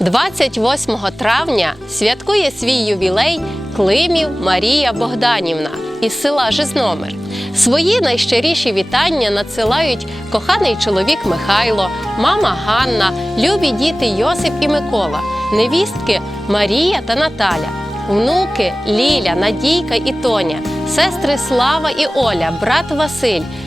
28 травня святкує свій ювілей Климів Марія Богданівна із села Жизномир. Свої найщиріші вітання надсилають коханий чоловік Михайло, мама Ганна, любі діти Йосип і Микола, невістки Марія та Наталя, внуки Ліля, Надійка і Тоня, сестри Слава і Оля, брат Василь,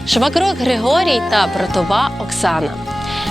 швагрок Григорій та братова Оксана.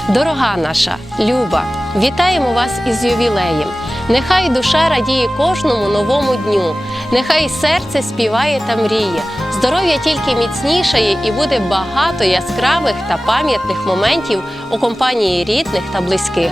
Дорога наша, Люба, вітаємо вас із ювілеєм. Нехай душа радіє кожному новому дню, нехай серце співає та мріє, здоров'я тільки міцнішає і буде багато яскравих та пам'ятних моментів у компанії рідних та близьких.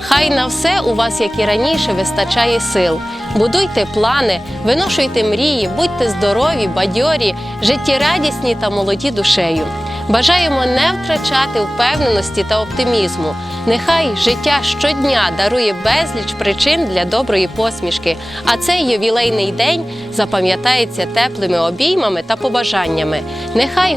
Хай на все у вас, як і раніше, вистачає сил. Будуйте плани, виношуйте мрії, будьте здорові, бадьорі, життєрадісні та молоді душею. Бажаємо не втрачати впевненості та оптимізму. Нехай життя щодня дарує безліч причин для доброї посмішки, а цей ювілейний день запам'ятається теплими обіймами та побажаннями. Нехай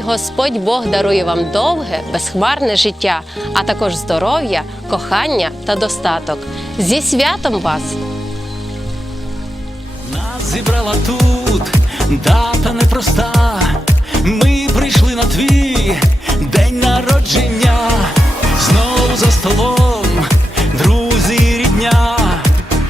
Господь Бог дарує вам довге, безхмарне життя, а також здоров'я, кохання та достаток. Зі святом вас! Нас зібрала тут дата непроста. Столом, друзі, рідня.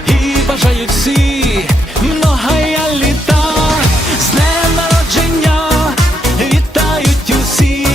І бажають всі многая літа. З днем народження вітають усі.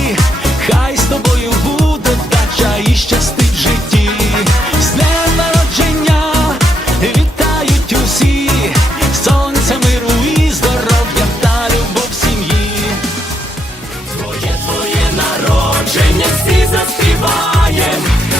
Хай з тобою буде вдача і щастить в житті. З днем народження вітають усі. Сонця миру і здоров'я та любов сім'ї. Твоє твоє народження всі заспіваєм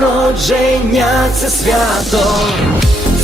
Народження це свято,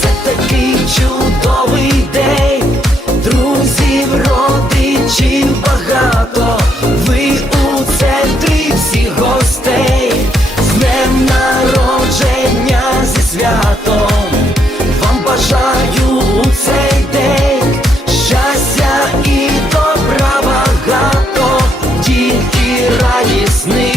це такий чудовий день, друзів, родичів багато,